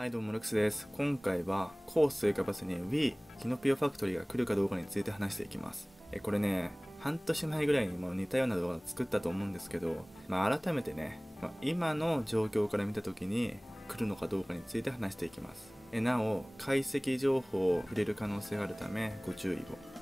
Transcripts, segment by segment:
はいどうもルクスです。今回はコース追加バスに Wii キノピオファクトリーが来るかどうかについて話していきます。えこれね半年前ぐらいにも似たような動画を作ったと思うんですけど、まあ、改めてね、ま、今の状況から見た時に来るのかどうかについて話していきます。えなお解析情報を触れる可能性があるためご注意を。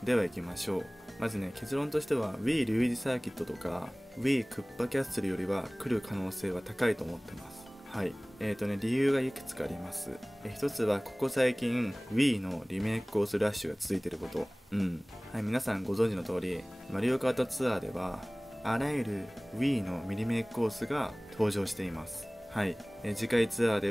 では行きましょう。まずね結論としては Wii ルイージサーキットとか Wii クッパキャッスルよりは来る可能性は高いと思ってます。はいえーとね、理由がいくつかあります。え一つは、ここ最近、Wii のリメイクコースラッシュが続いてること。うん。はい、皆さんご存知の通り、マリオカートツアーでは、あらゆる Wii のミリメイクコースが登場しています。はい。え次回ツアーで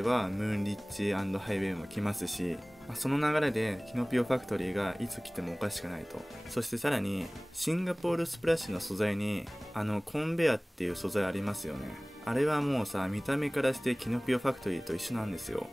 は、ムーンリッチハイウェイも来ますし、まその流れでキノピオファクトリーがいつ来てもおかしくないとそしてさらにシンガポールスプラッシュの素材にあのコンベアっていう素材ありますよねあれはもうさ見た目からしてキノピオファクトリーと一緒なんですよ。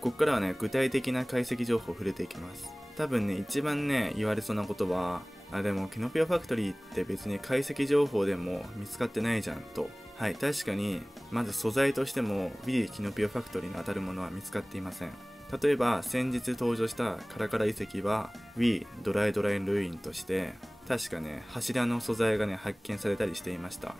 ここからはね具体的な解析情報を触れていきます。多分ね一番ね言われそうなことはあでもキノピオファクトリーって別に解析情報でも見つかってないじゃんと。はい確かにまず素材としても B キノピオファクトリーに当たるものは見つかっていません。例えば先日登場したカラカラ遺跡は Wii ドライドライルインとして確かね柱の素材がね発見されたりしていました。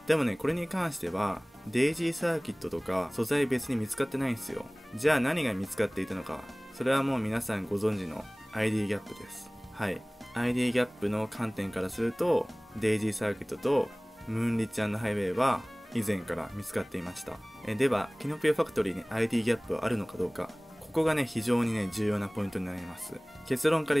でもねこれに関してはデイジーサーキットとか素材別に見つかってないんですよ。じゃあ何が見つかっていたのかそれはもう皆さんご存知の ID ギャップです。はい。ID ギャップの観点からするとデイジーサーキットとムーンリッチハイウェイは以前から見つかっていました。えではキノピオファクトリーに ID ギャップはあるのかどうかこがね非常にね重要なポイントになります。結論から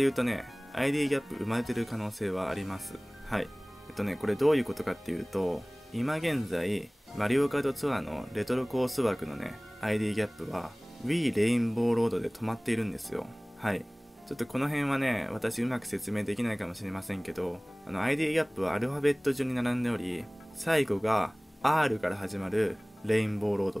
言うとね ID ギャップ生まれてる可能性はあります。はい。えっとねこれどういうことかっていうと今現在マリオカートツアーのレトロコース枠のね ID ギャップは Wii レインボーロードで止まっているんですよ。はい。ちょっとこの辺はね私うまく説明できないかもしれませんけどあの ID ギャップはアルファベット順に並んでおり最後が R から始まるレインボーロード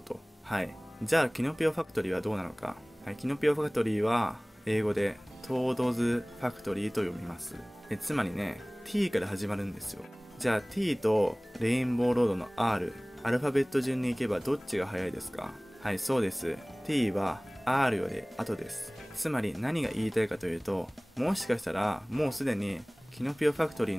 と。はい。じゃあキノピオファクトリーはどうなのか。はい、キノピオファクトリーは英語でトードズファクトリーと読みます。えつまりね T から始まるんですよ。じゃあ T とレインボーロードの R アルファベット順に行けばどっちが早いですか？はいそうです。T は R より後です。つまり何が言いたいかというともしかしたらもうすでにキノピオファクトリー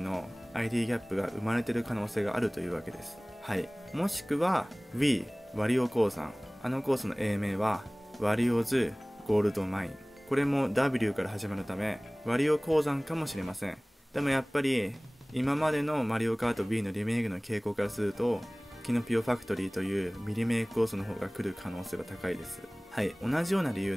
の ID ギャップが生まれてる可能性があるというわけです。はい。もしくは We ワリオ鉱山あのコースの英名はワリオズゴールドマイン。これも W から始まるためワリオ鉱山かもしれません。でもやっぱり今までのマリオカート B のリメイクの傾向からするとキノピオファクトリーというミリメイクコースの方が来る可能性は高いです。はい。同じような理由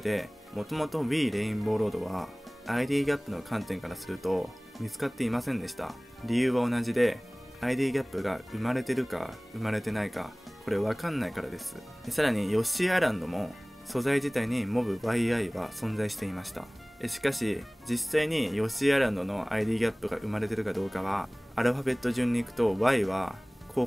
でもともと B レインボーロードは ID ギャップの観点からすると見つかっていませんでした。理由は同じで ID ギャップが生まれてるか生まれてないかこれ分かんないからです。さらにヨッシーアイランドも素材自体にモブ YI は存在していました。しかし実際にヨシーアランドの ID ギャップが生まれてるかどうかはアルファベット順に行くと Y は後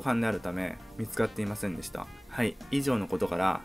半であるため見つかっていませんでした。はい以上のことから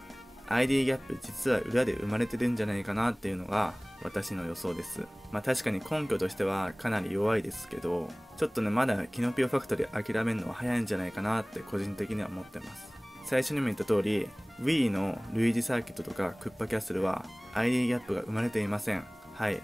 ID ギャップ実は裏で生まれてるんじゃないかなっていうのが私の予想です。まあ確かに根拠としてはかなり弱いですけどちょっとねまだキノピオファクトリー諦めるのは早いんじゃないかなって個人的には思ってます。最初にも言った通り Wii のルイージサーキットとかクッパキャッスルは ID ギャップが生まれていません。はい。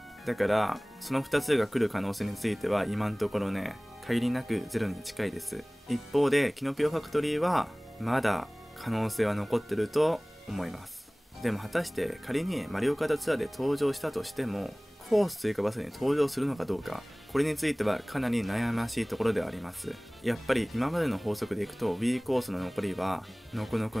だからその2つが来る可能性については今のところね限りなくゼロに近いです。一方でキノピオファクトリーはまだ可能性は残ってると思います。でも果たして仮にマリオカートツアーで登場したとしてもコース追加バスに登場するのかどうかこれについてはかなり悩ましいところではあります。やっぱり今までの法則でいくと B コースの残りはノコノコ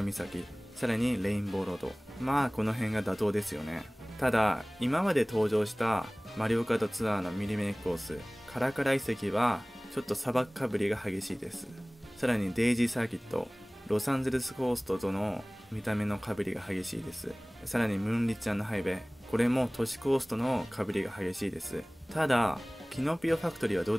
岬さらにレインボーロード。まあこの辺が妥当ですよね。ただ今まで登場したマリオカートツアーのミリメイクコースカラカラ遺跡はちょっと砂漠かぶりが激しいです。さらにデイジーサーキットロサンゼルスコーストとの見た目のかぶりが激しいです。さらにムーンリッチャンのハイウェイ。これも都市コーストのかぶりが激しいです。ただキノピオファクトリーはどう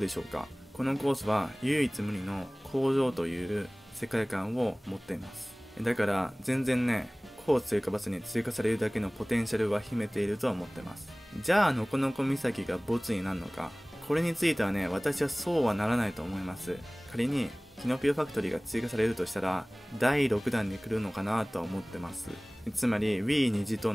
でしょうか？このコースは唯一無二の工場という世界観を持っています。だから全然ねコース追加バスに追加されるだけのポテンシャルは秘めているとは思ってます。じゃあのこのこ岬がボツになるのか？これについてはね私はそうはならないと思います。仮にキノピオファクトリーが追加されるとしたら第6弾に来るのかなとは思ってます。つまり Wii 虹と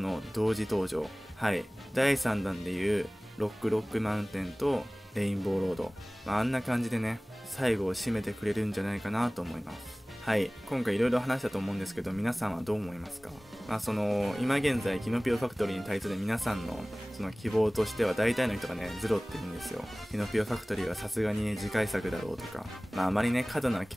の同時登場。はい。第3弾でいうロックロックマウンテンとレインボーロード、まあ、あんな感じでね最後を締めてくれるんじゃないかなと思います。はい。今回いろいろ話したと思うんですけど皆さんはどう思いますか？まあその今現在キノピオファクトリーに対する皆さんのその希望としては大体の人がねゼロって言うんですよ。キノピオファクトリーはさすがにね次回作だろうとか。まああまりね過度な期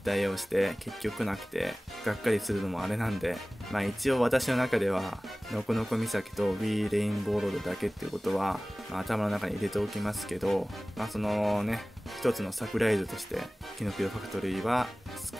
待をして結局なくてがっかりするのもあれなんでまあ一応私の中ではノコノコ岬と Wii レインボーロードだけっていうことは、まあ、頭の中に入れておきますけどまあそのね一つのサプライズとしてキノピオファクトリーは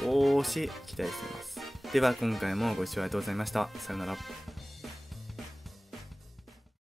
少し期待しています。では今回もご視聴ありがとうございました。さようなら。